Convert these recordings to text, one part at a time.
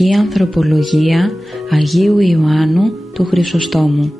Παιδαγωγική Ανθρωπολογία Αγίου Ιωάννου του Χρυσοστόμου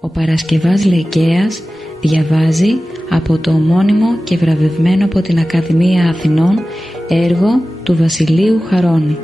Ο Παρασκευάς Λεκαίας διαβάζει από το ομώνυμο και βραβευμένο από την Ακαδημία Αθηνών έργο του Βασιλείου Χαρώνη.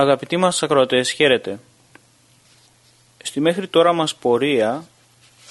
Αγαπητοί μας ακροατές, χαίρετε. Στη μέχρι τώρα μας πορεία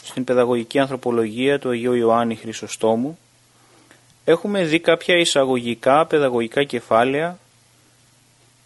στην παιδαγωγική ανθρωπολογία του Αγίου Ιωάννη Χρυσοστόμου έχουμε δει κάποια εισαγωγικά παιδαγωγικά κεφάλαια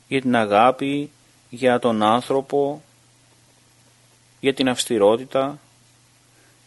για την αγάπη, για τον άνθρωπο, για την αυστηρότητα,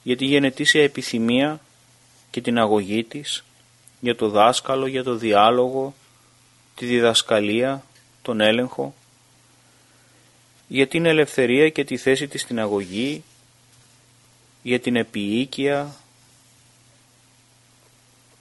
για τη γενετήσια επιθυμία και την αγωγή της, για το δάσκαλο, για το διάλογο, τη διδασκαλία, τον έλεγχο, για την ελευθερία και τη θέση της στην αγωγή, για την επιοίκεια.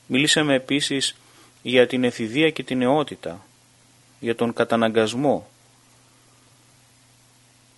Μιλήσαμε επίσης για την εφηβεία και την νεότητα, για τον καταναγκασμό.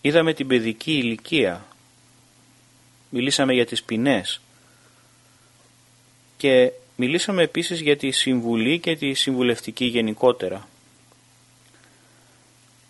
Είδαμε την παιδική ηλικία, μιλήσαμε για τις ποινές και μιλήσαμε επίσης για τη συμβουλή και τη συμβουλευτική γενικότερα.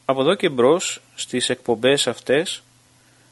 Από εδώ και μπρος στις εκπομπές αυτές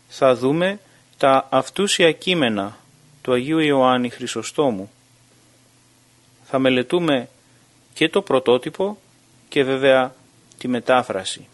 θα δούμε τα αυτούσια κείμενα του Αγίου Ιωάννη Χρυσοστόμου. Θα μελετούμε και το πρωτότυπο και βέβαια τη μετάφραση.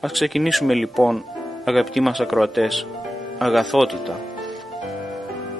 Ας ξεκινήσουμε λοιπόν αγαπητοί μας ακροατές, αγαθότητα.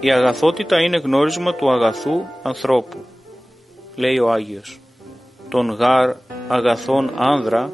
Η αγαθότητα είναι γνώρισμα του αγαθού ανθρώπου, λέει ο Άγιος. Τον γάρ αγαθών άνδρα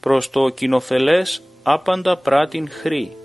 προς το κοινοφελές άπαντα πράτην χρή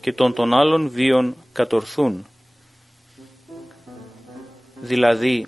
και των των άλλων βίων κατορθούν. Δηλαδή,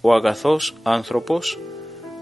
ο αγαθός άνθρωπος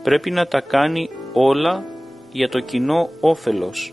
πρέπει να τα κάνει όλα για το κοινό όφελος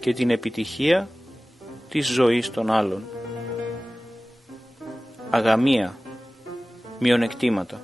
και την επιτυχία της ζωής των άλλων αγαμία, μειονεκτήματα,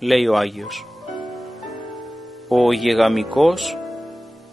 λέει ο Άγιος. Ο γεγαμικός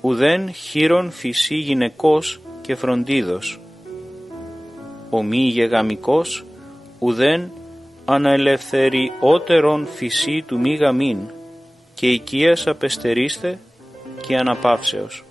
ουδέν χείρον φυσί γυναικός και φροντίδος. Ο μη γεγαμικός ουδέν αναελευθεριότερον φυσί του μη γαμήν και οικίας απεστερίστε και αναπαύσεως.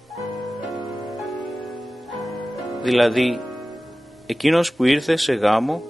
Δηλαδή, εκείνος που ήρθε σε γάμο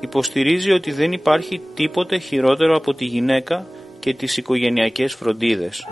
υποστηρίζει ότι δεν υπάρχει τίποτε χειρότερο από τη γυναίκα και τις οικογενειακές φροντίδες.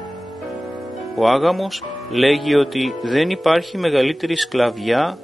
Ο Άγαμος λέγει ότι δεν υπάρχει μεγαλύτερη σκλαβιά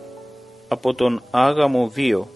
από τον Άγαμο βίο,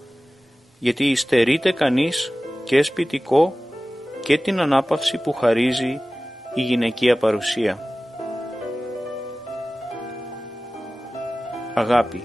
γιατί υστερείται κανείς και σπιτικό και την ανάπαυση που χαρίζει η γυναικεία παρουσία. Αγάπη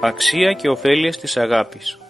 Αξία και ωφέλειες της αγάπης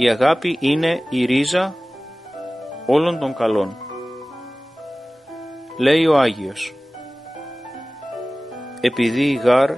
η αγάπη είναι η ρίζα όλων των καλών. Λέει ο Άγιος «Επειδή η γάρ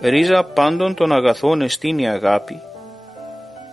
ρίζα πάντων των αγαθών εστίν η αγάπη,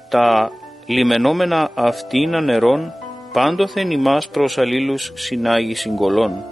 τα λιμενόμενα αυτήν νερών πάντοθεν ημάς προς αλλήλους συνάγει συγκολών».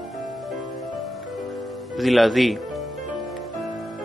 Δηλαδή,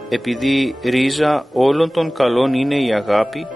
επειδή ρίζα όλων των καλών είναι η αγάπη,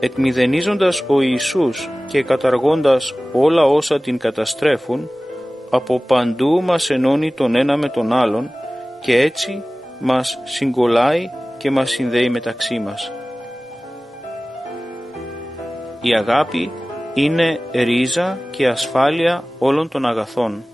εκμηδενίζοντας ο Ιησούς και καταργώντας όλα όσα την καταστρέφουν, από παντού μας ενώνει τον ένα με τον άλλον και έτσι μας συγκολάει και μας συνδέει μεταξύ μας. Η αγάπη είναι ρίζα και ασφάλεια όλων των αγαθών.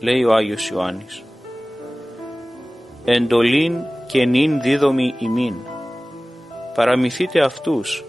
Λέει ο Άγιος Ιωάννης. Εντολήν και νυν δίδομη ημίν παραμυθείτε αυτούς,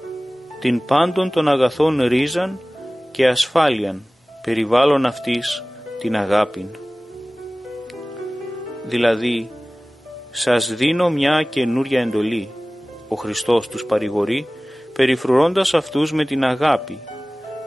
την πάντων των αγαθών ρίζαν και ασφάλιαν, περιβάλλον αυτής την αγάπην. Δηλαδή, σας δίνω μια καινούρια εντολή, ο Χριστός τους παρηγορεί, περιφρουρώντας αυτούς με την αγάπη,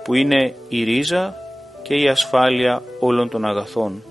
που είναι η ρίζα και η ασφάλεια όλων των αγαθών.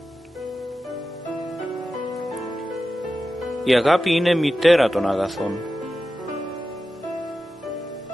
Η αγάπη είναι μητέρα των αγαθών.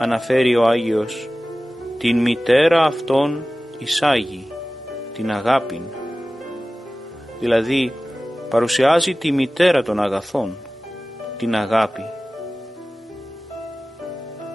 Αναφέρει ο Άγιος την μητέρα αυτών εισάγει, την αγάπη. Δηλαδή παρουσιάζει τη μητέρα των αγαθών, την αγάπη.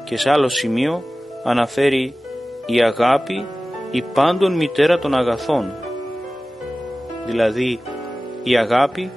Και σε άλλο σημείο αναφέρει η αγάπη η πάντων μητέρα των αγαθών. Δηλαδή η αγάπη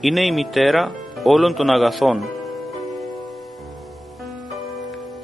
είναι η μητέρα όλων των αγαθών.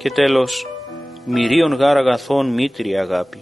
Και τέλος, μυρίων γάρ αγαθών μήτρη αγάπη.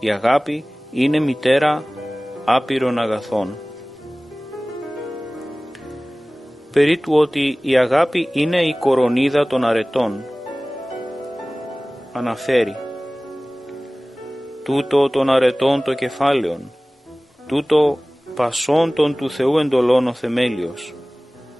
Η αγάπη είναι μητέρα άπειρων αγαθών. Περί του ότι η αγάπη είναι η κορονίδα των αρετών. Αναφέρει «Τούτο των αρετών το κεφάλαιον, τούτο πασών των του Θεού εντολών ο θεμέλιος,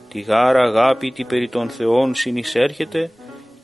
τη γάρα αγάπη τη περί των Θεών συνεισέρχεται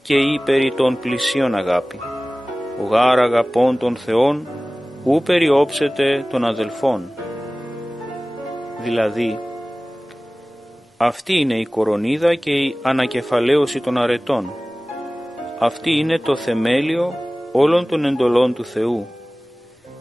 και η περί των πλησίων αγάπη. Ο γάρα αγαπών των Θεών ου περιόψεται των αδελφών. Δηλαδή, αυτή είναι η κορονίδα και η ανακεφαλαίωση των αρετών. Αυτή είναι το θεμέλιο όλων των εντολών του Θεού,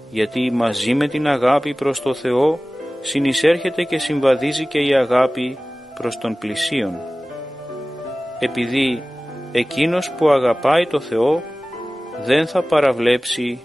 γιατί μαζί με την αγάπη προς το Θεό συνεισέρχεται και συμβαδίζει και η αγάπη προς τον πλησίον. Επειδή εκείνος που αγαπάει το Θεό δεν θα παραβλέψει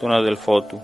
τον αδελφό του.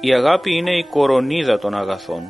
Η αγάπη είναι η κορονίδα των αγαθών.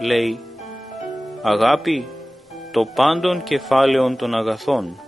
Λέει «Αγάπη το πάντων κεφάλαιων των αγαθών».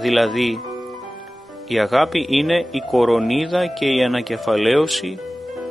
Δηλαδή η αγάπη είναι η κορονίδα και η ανακεφαλαίωση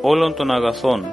όλων των αγαθών.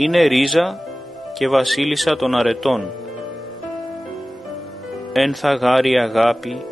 Είναι ρίζα και βασίλισσα των αρετών. Εν θα γάρει αγάπη,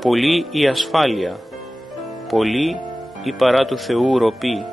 πολύ η ασφάλεια, πολύ η παρά του Θεού ροπή.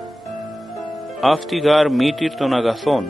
Αυτή γάρ μήτυρ των αγαθών,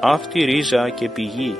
αυτή ρίζα και πηγή,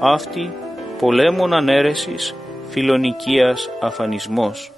αυτή πολέμων ανέρεσης φιλονικίας αφανισμός.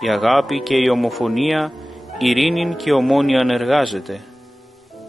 Η αγάπη και η ομοφωνία ειρήνην και ομόνιαν εργάζεται.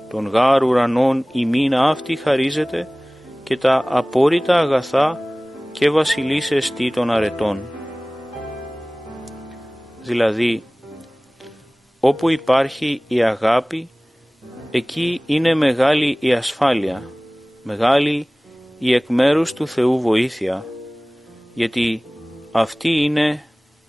Τον γάρ ουρανών η μήνα αυτή χαρίζεται και τα απόρριτα αγαθά και βασιλείς εστί των αρετών. Δηλαδή, όπου υπάρχει η αγάπη, εκεί είναι μεγάλη η ασφάλεια, μεγάλη η εκ μέρους του Θεού βοήθεια, γιατί αυτή είναι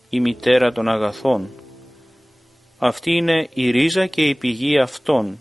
η μητέρα των αγαθών. Αυτή είναι η ρίζα και η πηγή αυτών.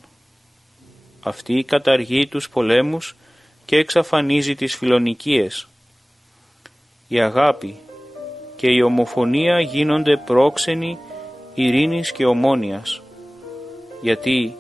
Αυτή καταργεί τους πολέμους και εξαφανίζει τις φιλονικίες. Η αγάπη και η ομοφωνία γίνονται πρόξενοι ειρήνης και ομόνιας, γιατί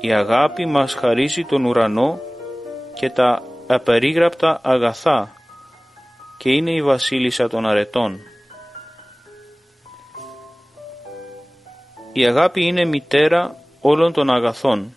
η αγάπη μας χαρίζει τον ουρανό και τα απερίγραπτα αγαθά και είναι η βασίλισσα των αρετών. Η αγάπη είναι μητέρα όλων των αγαθών.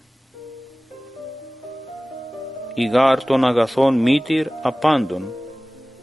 Η γάρ των αγαθών μήτυρ απάντων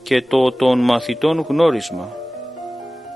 και το των μαθητών γνώρισμα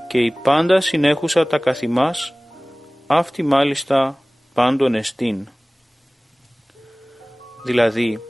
και η πάντα συνέχουσα τα καθημάς αυτή μάλιστα πάντων εστίν. Δηλαδή,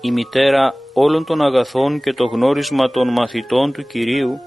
η μητέρα όλων των αγαθών και το γνώρισμα των μαθητών του Κυρίου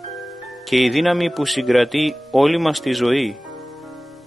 και η δύναμη που συγκρατεί όλη μας τη ζωή.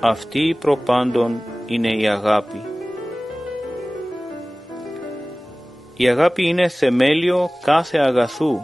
Αυτή προπάντων είναι η αγάπη. Η αγάπη είναι θεμέλιο κάθε αγαθού.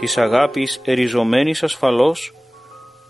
Της αγάπης εριζωμένης ασφαλώς,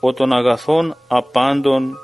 ο των αγαθών απάντων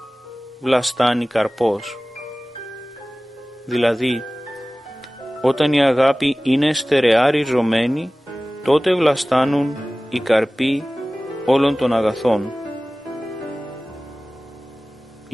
βλαστάνει καρπός. Δηλαδή, όταν η αγάπη είναι στερεά ριζωμένη, τότε βλαστάνουν οι καρποί όλων των αγαθών.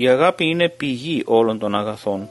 Η αγάπη είναι πηγή όλων των αγαθών.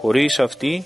Χωρίς αυτή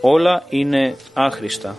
όλα είναι άχρηστα.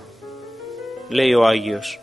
Λέει ο Άγιος.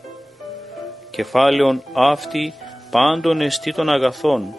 Κεφάλαιον αυτή πάντων εστί των αγαθών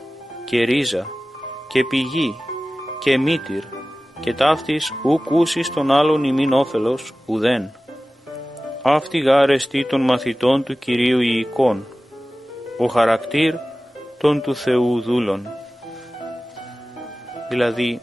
και ρίζα και πηγή και μήτυρ και ταύτης ου κούσεις των άλλων ημίν όφελος ουδέν. Αυτή γάρεστη των μαθητών του Κυρίου η εικόν. ο χαρακτήρ των του Θεού δούλων. Δηλαδή,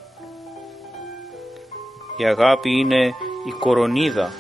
η αγάπη είναι η κορονίδα,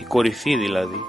η κορυφή δηλαδή,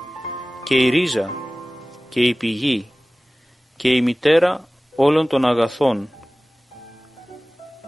και η ρίζα και η πηγή και η μητέρα όλων των αγαθών.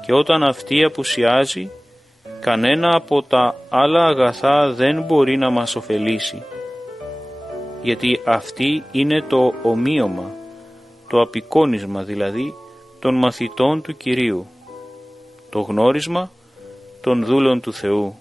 Και όταν αυτή απουσιάζει, κανένα από τα άλλα αγαθά δεν μπορεί να μας ωφελήσει, γιατί αυτή είναι το ομοίωμα, το απεικόνισμα δηλαδή των μαθητών του Κυρίου, το γνώρισμα των δούλων του Θεού.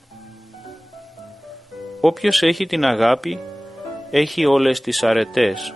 Όποιος έχει την αγάπη, έχει όλες τις αρετές.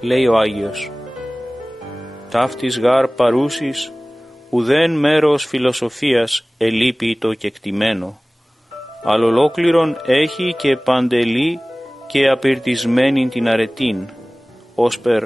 Λέει ο Άγιος «Ταύτης γάρ παρούσης, ουδέν μέρος φιλοσοφίας ελείπει το κεκτημένο, αλλά ολόκληρον έχει και παντελή και απειρτισμένη την αρετήν, όσπερ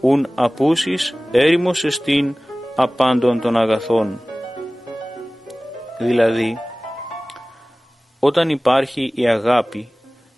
ουν απούσεις έρημος εστίν απάντων των αγαθών. Δηλαδή, όταν υπάρχει η αγάπη,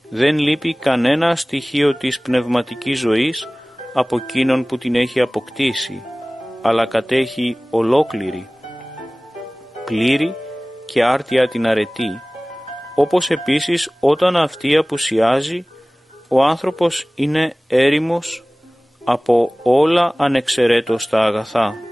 δεν λείπει κανένα στοιχείο της πνευματικής ζωής από εκείνον που την έχει αποκτήσει, αλλά κατέχει ολόκληρη, πλήρη και άρτια την αρετή, όπως επίσης όταν αυτή απουσιάζει, ο άνθρωπος είναι έρημος από όλα ανεξαιρέτως τα αγαθά.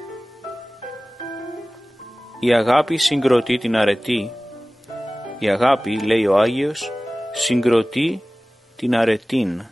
Η αγάπη συγκροτεί την αρετή. Η αγάπη, λέει ο Άγιος, συγκροτεί την αρετήν.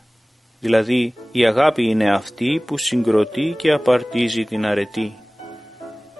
Δηλαδή η αγάπη είναι αυτή που συγκροτεί και απαρτίζει την αρετή.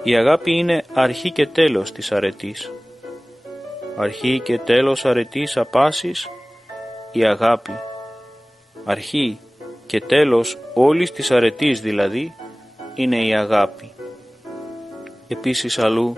Η αγάπη είναι αρχή και τέλος της αρετής. Αρχή και τέλος αρετής απάσης η αγάπη. Αρχή και τέλος όλης της αρετής δηλαδή είναι η αγάπη. Επίσης αλλού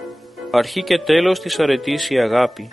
αρχή και τέλος της αρετής η αγάπη.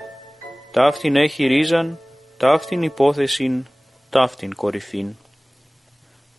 Ταύτην έχει ρίζαν, ταύτην υπόθεσιν, ταύτην κορυφήν.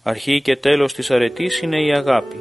Αρχή και τέλος της αρετής είναι η αγάπη.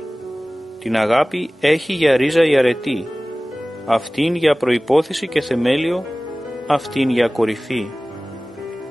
Την αγάπη έχει για ρίζα η αρετή, αυτήν για προϋπόθεση και θεμέλιο, αυτήν για κορυφή.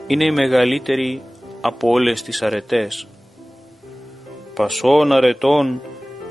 Είναι η μεγαλύτερη από όλες τις αρετές. Πασών αρετών,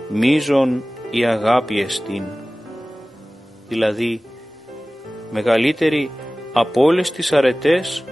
μίζων η αγάπη εστίν δηλαδή μεγαλύτερη από όλες τις αρετές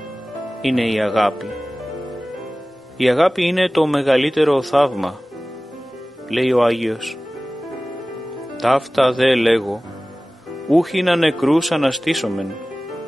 είναι η αγάπη. Η αγάπη είναι το μεγαλύτερο θαύμα, λέει ο Άγιος. Ταύτα δε λέγω, ούχι να νεκρούς αναστήσομεν,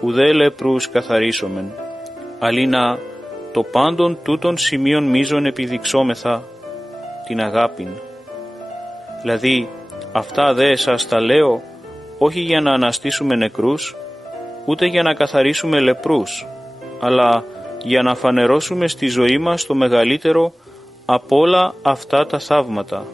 ουδέ λεπρούς καθαρίσομεν, αλίνα το πάντων τούτων σημείων μίζων επιδειξόμεθα την αγάπην. Δηλαδή, αυτά δε σας τα λέω όχι για να αναστήσουμε νεκρούς, ούτε για να καθαρίσουμε λεπρούς, αλλά για να φανερώσουμε στη ζωή μας το μεγαλύτερο από όλα αυτά τα θαύματα,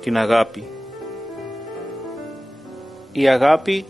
την αγάπη. Η αγάπη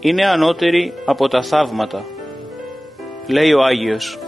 είναι ανώτερη από τα θαύματα. Λέει ο Άγιος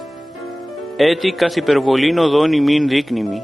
«Έτι καθ' υπερβολήν οδόν ημίν δίκνημη,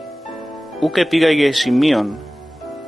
ούκε πήγαγε σημείων,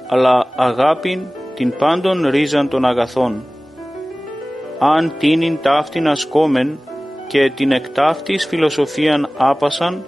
αλλά αγάπην την πάντων ρίζαν των αγαθών, αν τίνην ταύτην ασκόμεν και την εκτάφτης φιλοσοφίαν άπασαν,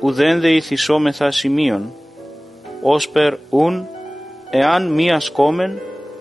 ουδέν δε ηθισόμεθα σημείων, όσπερ ουν, εάν μη ασκόμεν,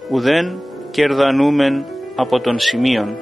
ουδέν κερδανούμεν από τον σημείων.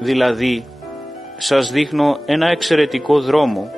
Δηλαδή, σας δείχνω ένα εξαιρετικό δρόμο,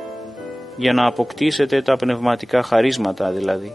για να αποκτήσετε τα πνευματικά χαρίσματα δηλαδή.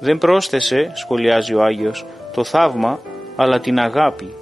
Δεν πρόσθεσε, σχολιάζει ο Άγιος, το θαύμα, αλλά την αγάπη,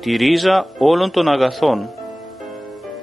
τη ρίζα όλων των αγαθών.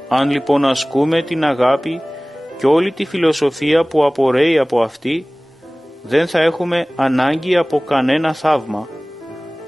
Αν λοιπόν ασκούμε την αγάπη και όλη τη φιλοσοφία που απορρέει από αυτή, δεν θα έχουμε ανάγκη από κανένα θαύμα,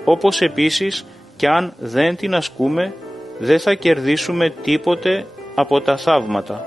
όπως επίσης και αν δεν την ασκούμε, δεν θα κερδίσουμε τίποτε από τα θαύματα.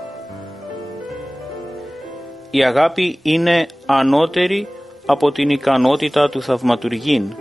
Η αγάπη είναι ανώτερη από την ικανότητα του θαυματουργήν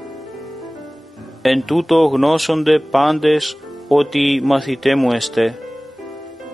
Εν τούτο γνώσονται πάντες ότι μαθητέ μου εστέ.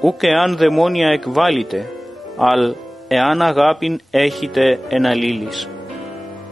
Ούκ εάν δαιμόνια εκβάλλετε, αλ εάν αγάπην έχετε εναλήλεις.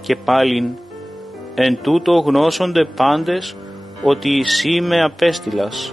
Και πάλιν, εν τούτο γνώσονται πάντες ότι εσύ με απέστειλας.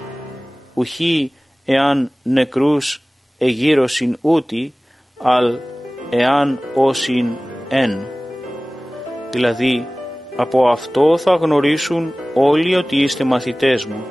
Ουχή εάν νεκρούς εγύρωσιν ούτι, αλ εάν όσιν εν. Δηλαδή, από αυτό θα γνωρίσουν όλοι ότι είστε μαθητές μου.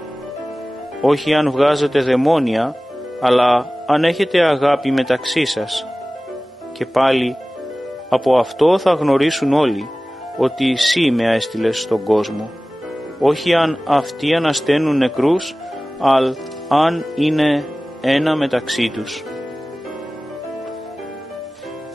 Όχι αν βγάζετε δαιμόνια, αλλά αν έχετε αγάπη μεταξύ σας. Και πάλι, από αυτό θα γνωρίσουν όλοι ότι εσύ με έστειλες στον κόσμο. Όχι αν αυτοί ανασταίνουν νεκρούς, αλλά αν είναι ένα μεταξύ τους.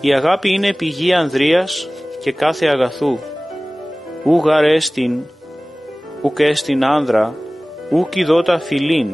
Η αγάπη είναι πηγή ανδρείας και κάθε αγαθού. Ου γαρέστην, ουκ έστιν άνδρα, ουκ ειδώτα φιλήν,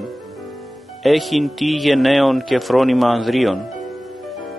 έχειν τι γενναίων και φρόνημα ανδρίων.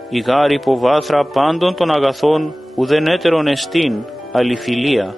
Η γάρ υποβάθρα πάντων των αγαθών ουδεν έτερον εστίν, αληθιλία.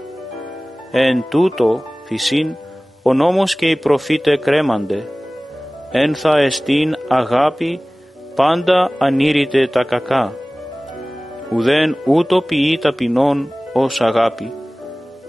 Εν τούτο, φυσίν, ο νόμος και οι προφήτε κρέμανται. Εν θα εστίν αγάπη, πάντα ανήρητε τα κακά ουδέν ούτω ποιεί ταπεινών ως αγάπη.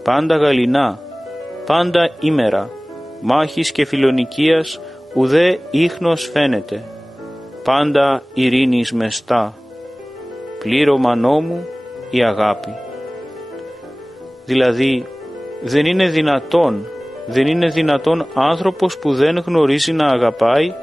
Πάντα γαλινά, πάντα ήμερα, μάχης και φιλονικίας ουδέ ίχνος φαίνεται. Πάντα ειρήνης μεστά, πλήρωμα νόμου η αγάπη. Δηλαδή δεν είναι δυνατόν, δεν είναι δυνατόν άνθρωπος που δεν γνωρίζει να αγαπάει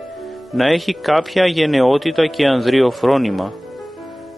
να έχει κάποια γενναιότητα και ανδρείο φρόνημα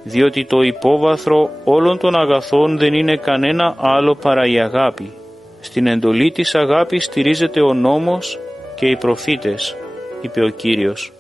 διότι το υπόβαθρο όλων των αγαθών δεν είναι κανένα άλλο παρά η αγάπη. Στην εντολή της αγάπης στηρίζεται ο νόμος και οι προφήτες, είπε ο Κύριος.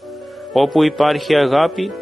Όπου υπάρχει αγάπη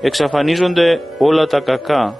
εξαφανίζονται όλα τα κακά.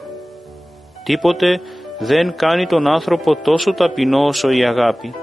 Τίποτε δεν κάνει τον άνθρωπο τόσο ταπεινό όσο η αγάπη.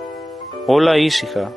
Όλα ήσυχα,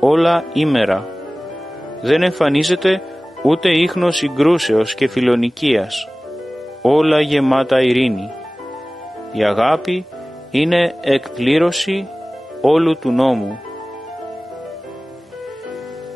όλα ήμερα. Δεν εμφανίζεται ούτε ίχνος συγκρούσεως και φιλονικίας όλα γεμάτα ειρήνη. Η αγάπη είναι εκπλήρωση όλου του νόμου.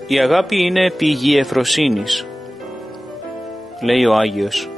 Η αγάπη είναι πηγή ευφροσύνης, λέει ο Άγιος.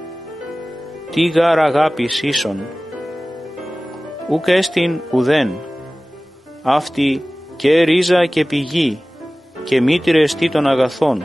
Τι γάρ αγάπης ίσον, ουκ έστιν ουδέν, αυτή και ρίζα και πηγή και μήτηρες τι των αγαθών,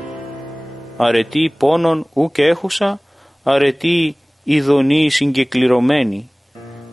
αρετή πόνον ουκ έχουσα, αρετή ειδονή συγκεκληρωμένη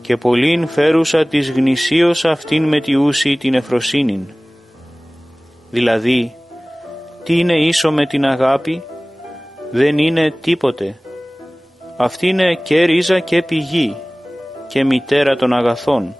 και πολλήν φέρουσα της γνησίως αυτήν μετιούσι την εφροσύνην. Δηλαδή, τι είναι ίσο με την αγάπη, δεν είναι τίποτε. Αυτή είναι και ρίζα και πηγή και μητέρα των αγαθών.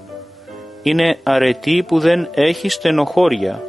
Είναι αρετή που δεν έχει στενοχώρια,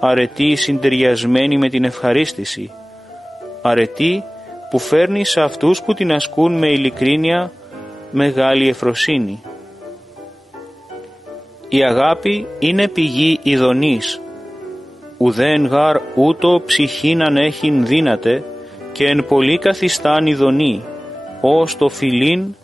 αρετή συντεριασμένη με την ευχαρίστηση, αρετή που φέρνει σε αυτούς που την ασκούν με ειλικρίνεια μεγάλη εφροσύνη. Η αγάπη είναι πηγή ειδονής, ουδέν γάρ ούτω ψυχήν αν έχειν δύναται και εν πολύ καθιστάν ειδονή, ως το φιλήν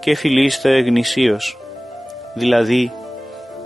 και φιλίστε γνησίως. Δηλαδή,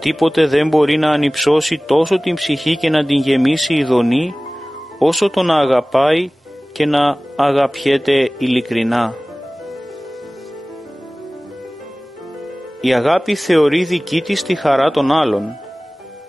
τίποτε δεν μπορεί να ανυψώσει τόσο την ψυχή και να την γεμίσει ειδονή, όσο το να αγαπάει και να αγαπιέται ειλικρινά. Η αγάπη θεωρεί δική της τη χαρά των άλλων.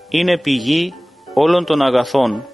Είναι πηγή όλων των αγαθών,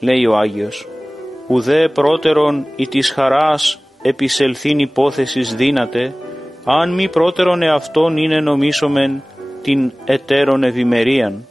λέει ο Άγιος. Ουδέ πρώτερον η της χαράς επισελθήν υπόθεσης δύναται, αν μη πρώτερον εαυτόν είναι νομίσομεν την ετέρων ευημερίαν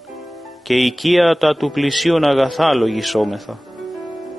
και οικία τα του πλησίων αγαθά λογισόμεθα.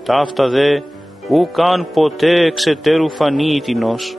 Ταύτα δε ου καν ποτέ εξετέρου φανεί ητινός,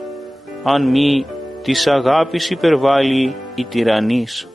αν μη της αγάπης υπερβάλλει η τυραννής.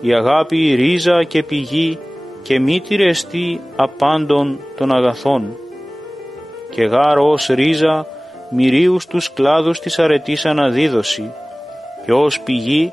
Η αγάπη ρίζα και πηγή και μη τυρεστή απάντων των αγαθών. Και γάρ ως ρίζα μυρίους τους κλάδους της αρετής αναδίδωση και ως πηγή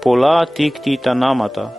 πολλά τίκτη τα νάματα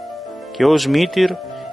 και ως μήτυρ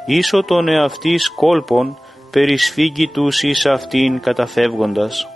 ίσο των εαυτής κόλπων περισφίγγει τους εις αυτήν καταφεύγοντας.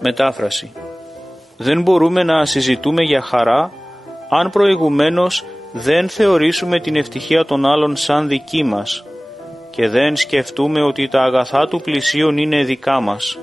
Μετάφραση Δεν μπορούμε να συζητούμε για χαρά αν προηγουμένως δεν θεωρήσουμε την ευτυχία των άλλων σαν δική μας και δεν σκεφτούμε ότι τα αγαθά του πλησίον είναι δικά μας.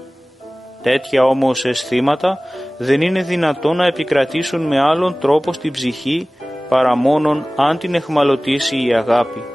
Τέτοια όμως αισθήματα δεν είναι δυνατό να επικρατήσουν με άλλον τρόπο στην ψυχή παρά μόνον αν την εχμαλωτήσει η αγάπη.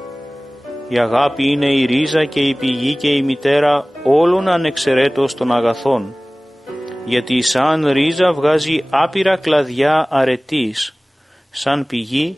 Η αγάπη είναι η ρίζα και η πηγή και η μητέρα όλων ανεξαιρέτως των αγαθών. γιατί σαν ρίζα βγάζει άπειρα κλαδιά αρετής, σαν πηγή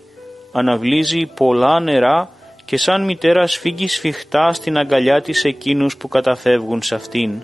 αναβλύζει πολλά νερά και σαν μητέρα σφίγγει σφιχτά στην αγκαλιά της εκείνους που καταφεύγουν σε αυτήν.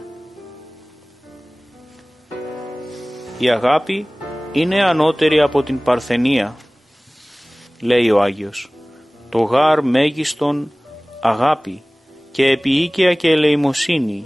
Η αγάπη είναι ανώτερη από την παρθενία, λέει ο Άγιος. Το γάρ μέγιστον αγάπη και επιοίκαια και ελεημοσύνη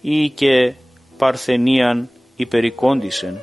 ή και παρθενίαν υπερικόντισεν,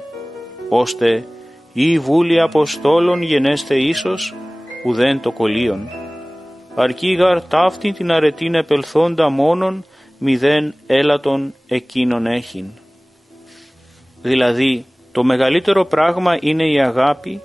ώστε ή βούλη Αποστόλων γενέστε ίσως ουδέν το κολλίον. Αρκεί γαρ ταύτη την αρετήν επελθόντα μόνον μηδέν έλατον εκείνον έχειν. Δηλαδή το μεγαλύτερο πράγμα είναι η αγάπη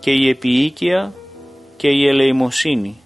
και η επιοίκεια και η ελεημοσύνη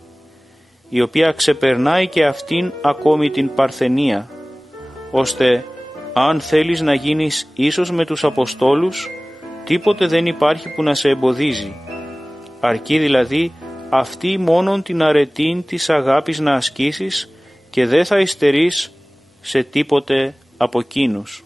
η οποία ξεπερνάει και αυτήν ακόμη την παρθενία ώστε αν θέλεις να γίνεις ίσως με τους Αποστόλους τίποτε δεν υπάρχει που να σε εμποδίζει αρκεί δηλαδή αυτή μόνον την αρετήν της αγάπης να ασκήσεις και δεν θα υστερείς σε τίποτε από εκείνους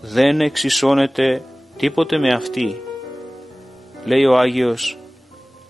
δεν εξισώνεται τίποτε με αυτή. Λέει ο Άγιος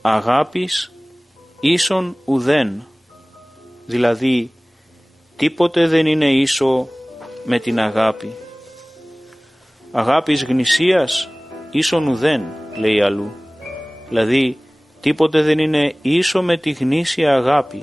αγάπης ίσον ουδέν, δηλαδή τίποτε δεν είναι ίσο με την αγάπη. Αγάπης γνησίας ίσον ουδέν, λέει αλλού, δηλαδή τίποτε δεν είναι ίσο με τη γνήσια αγάπη.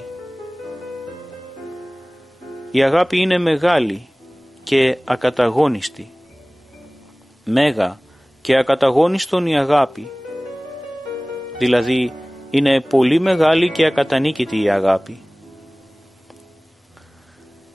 Η αγάπη είναι μεγάλη και ακαταγόνιστη μέγα και ακαταγόνιστον η αγάπη. Δηλαδή είναι πολύ μεγάλη και ακατανίκητη η αγάπη.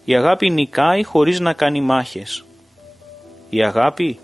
Η αγάπη νικάει χωρίς να κάνει μάχες. Η αγάπη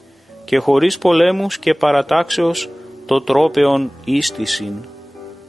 και χωρίς πολέμους και παρατάξεως το τρόπεον ίστησιν.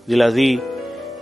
Δηλαδή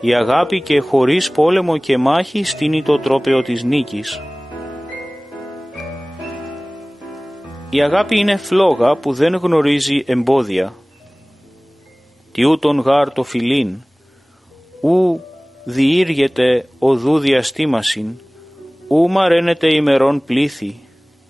η αγάπη και χωρίς πόλεμο και μάχη στείνει το τρόπεο της νίκης. Η αγάπη είναι φλόγα που δεν γνωρίζει εμπόδια. Τι ούτων γάρ το φιλίν, ου διήργεται οδού διαστήμασιν, ου μαραίνεται ημερών πλήθη,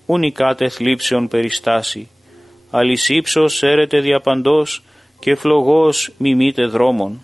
ου νικάτε θλίψεων περιστάση, αλυσίψος έρεται διαπαντός και φλογός μιμείται δρόμων.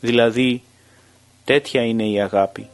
Δηλαδή, τέτοια είναι η αγάπη.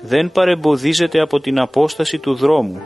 Δεν παρεμποδίζεται από την απόσταση του δρόμου,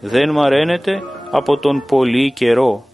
δεν μαραίνεται από τον πολύ καιρό,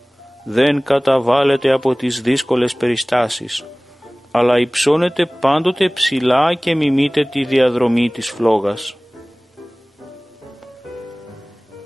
δεν καταβάλλεται από τις δύσκολες περιστάσεις, αλλά υψώνεται πάντοτε ψηλά και μιμείται τη διαδρομή της φλόγας.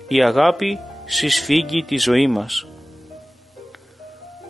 Η αγάπη συσφίγγει τη ζωή μας.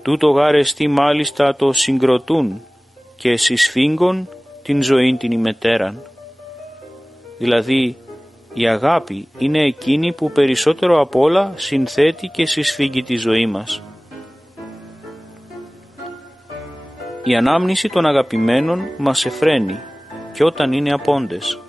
Τούτο γάρεστη μάλιστα το συγκροτούν και συσφίγγουν την ζωή την ημετέραν. Δηλαδή η αγάπη είναι εκείνη που περισσότερο απ' όλα συνθέτει και συσφίγγει τη ζωή μας. Η ανάμνηση των αγαπημένων μας εφραίνει και όταν είναι απόντες.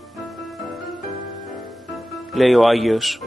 Λέει ο Άγιος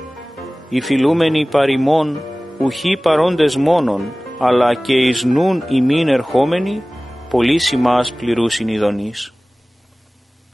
«Οι φιλούμενοι παρημών ουχοί παρόντες μόνον, αλλά και εις νουν ημίν ερχόμενοι, πολύ σημάς πληρούσιν ειδονής».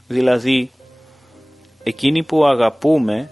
Δηλαδή, εκείνοι που αγαπούμε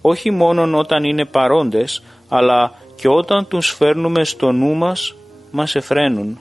όχι μόνον όταν είναι παρόντες αλλά και όταν τους φέρνουμε στο νου μας μας εφραίνουν.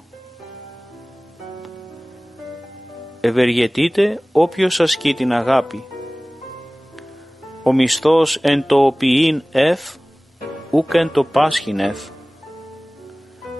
Ευεργετείτε όποιος ασκεί την αγάπη. Ο μισθός εν το ποιήν εφ ούκ εν το πάσχην εφ.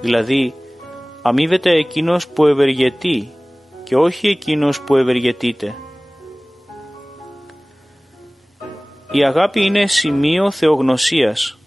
Δηλαδή αμείβεται εκείνος που ευεργετεί και όχι εκείνος που ευεργετείται. Η αγάπη είναι σημείο θεογνωσίας.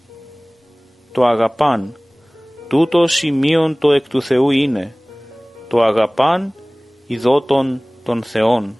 Το αγαπάν, τούτο σημείον το εκ του Θεού είναι. Το αγαπάν ειδότων των Θεών.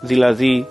Δηλαδή,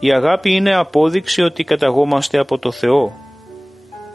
η αγάπη είναι απόδειξη ότι καταγόμαστε από το Θεό.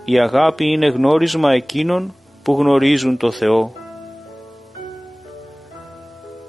Η αγάπη είναι γνώρισμα εκείνων που γνωρίζουν το Θεό.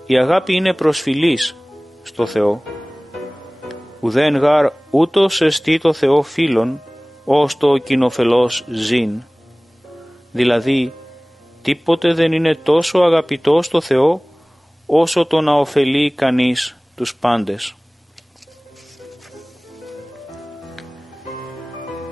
Η αγάπη είναι προσφυλής στο Θεό ουδέν γάρ ούτως εστί το Θεό φίλων, ως το κοινοφελός ζήν. Δηλαδή, τίποτε δεν είναι τόσο αγαπητό στο Θεό, όσο το να ωφελεί κανείς τους πάντες.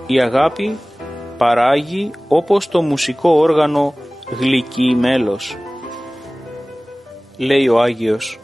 Η αγάπη παράγει όπως το μουσικό όργανο γλυκή μέλος. Λέει ο Άγιος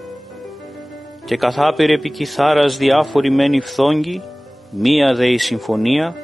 «Και καθάπηρε επί κιθάρας διάφοροι μένει φθόγγι, μία δε η συμφωνία,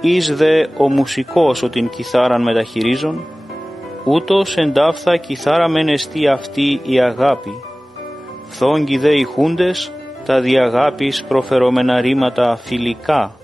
εις δε ο μουσικός ο την κιθάραν μεταχειρίζον, ούτως εντάφθα κιθάρα μεν εστί αυτή η αγάπη. Φθόγγι δε οι χούντες, τα διαγάπης προφερόμενα ρήματα φιλικά,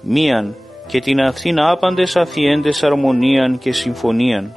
μίαν και την αυτήν άπαντες αφιέντες αρμονίαν και συμφωνίαν.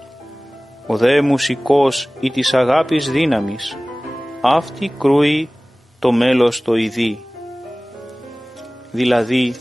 Ο δε μουσικός ή της αγάπης δύναμης, αυτή κρούει το μέλος το ειδή. Δηλαδή,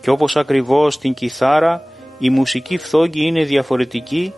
και όπως ακριβώς την κιθάρα η μουσική φθόγγη είναι διαφορετική,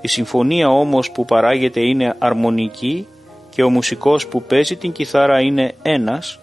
η συμφωνία όμως που παράγεται είναι αρμονική και ο μουσικός που παίζει την κιθάρα είναι ένας,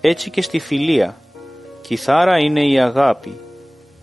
έτσι και στη φιλία. Κιθάρα είναι η αγάπη.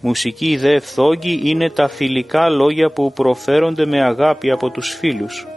Μουσική δε φθόγγη είναι τα φιλικά λόγια που προφέρονται με αγάπη από τους φίλους,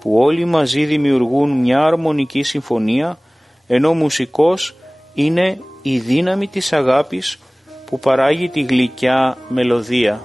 που όλοι μαζί δημιουργούν μια αρμονική συμφωνία, ενώ μουσικός είναι η δύναμη της αγάπης που παράγει τη γλυκιά μελωδία.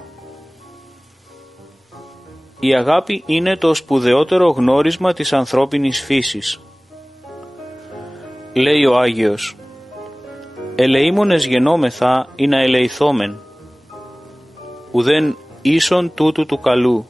Η αγάπη είναι το σπουδαιότερο γνώρισμα της ανθρώπινης φύσης. Λέει ο Άγιος «Ελεήμονες γενόμεθα ή να ελεηθόμεν, ουδέν ίσον τούτου του καλού,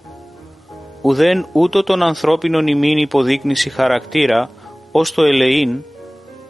ουδέν ούτω των ανθρώπινων ημίν υποδείκνηση χαρακτήρα, ως το ελεήν,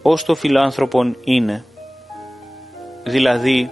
ως το φιλάνθρωπον είναι». Δηλαδή,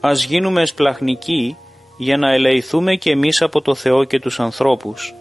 ας γίνουμε εσπλαχνικοί για να ελεηθούμε και εμείς από το Θεό και τους ανθρώπους.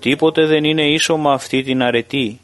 Τίποτε δεν είναι ίσο με αυτή την αρετή.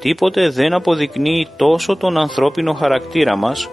Τίποτε δεν αποδεικνύει τόσο τον ανθρώπινο χαρακτήρα μας,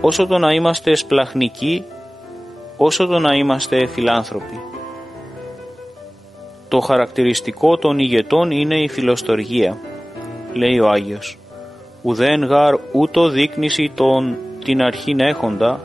όσο το να είμαστε εσπλαχνικοί, όσο το να είμαστε φιλάνθρωποι. Το χαρακτηριστικό των ηγετών είναι η φιλοστοργία, λέει ο Άγιος. Ουδέν γάρ ούτω δείκνηση των την αρχήν έχοντα,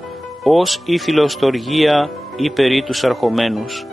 ως η φιλοστοργία ή περί τους αρχομένους.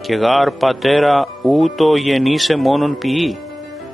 Και γάρ πατέρα ούτω γεννήσε μόνον ποιή,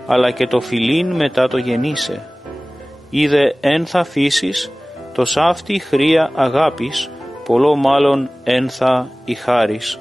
αλλά και το φιλίν μετά το γεννήσε. Είδε εν θα φύσεις, το σάφτη χρία αγάπης, πολλό μάλλον εν θα η χάρις.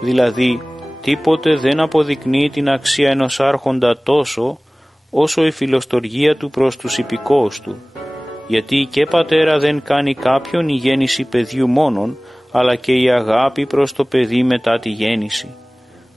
Δηλαδή, τίποτε δεν αποδεικνύει την αξία ενός άρχοντα τόσο, όσο η φιλοστοργία του προς τους υπηκόους του γιατί και πατέρα δεν κάνει κάποιον η γέννηση παιδιού μόνον, αλλά και η αγάπη προς το παιδί μετά τη γέννηση.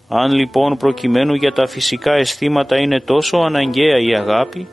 Αν λοιπόν προκειμένου για τα φυσικά αισθήματα είναι τόσο αναγκαία η αγάπη,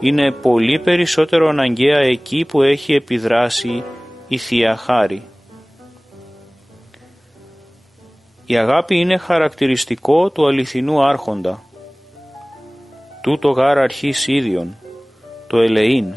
είναι πολύ περισσότερο αναγκαία εκεί που έχει επιδράσει η Θεία Χάρη. Η αγάπη είναι χαρακτηριστικό του αληθινού άρχοντα. Τούτο γάρα αρχής ίδιον, το ελεήν,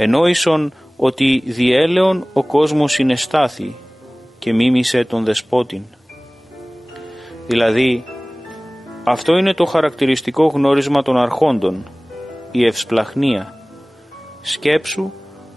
ενόησον ότι διέλεον ο κόσμος συνεστάθη και μίμησε τον δεσπότην. Δηλαδή, αυτό είναι το χαρακτηριστικό γνώρισμα των αρχόντων, η ευσπλαχνία. Σκέψου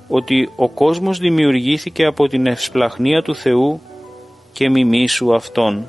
ότι ο κόσμος δημιουργήθηκε από την ευσπλαχνία του Θεού και μιμήσου Αυτόν.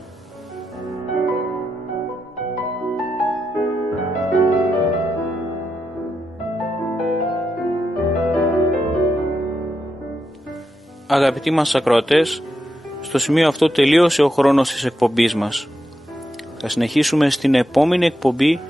Αγαπητοί μας ακροατές, στο σημείο αυτό τελείωσε ο χρόνος της εκπομπής μας. Θα συνεχίσουμε στην επόμενη εκπομπή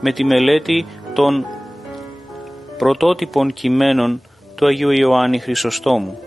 με τη μελέτη των πρωτότυπων κειμένων του Αγίου Ιωάννη Χρυσοστόμου.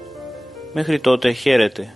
Μέχρι τότε χαίρετε.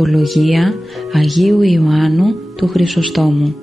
Παιδαγωγική Ανθρωπολογία Αγίου Ιωάννου του Χρυσοστόμου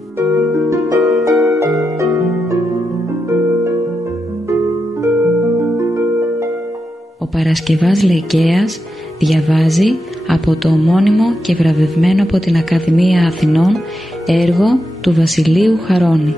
Ο Παρασκευάς Λεκέας διαβάζει από το ομώνυμο και βραβευμένο από την Ακαδημία Αθηνών έργο του Βασιλείου Χαρώνη.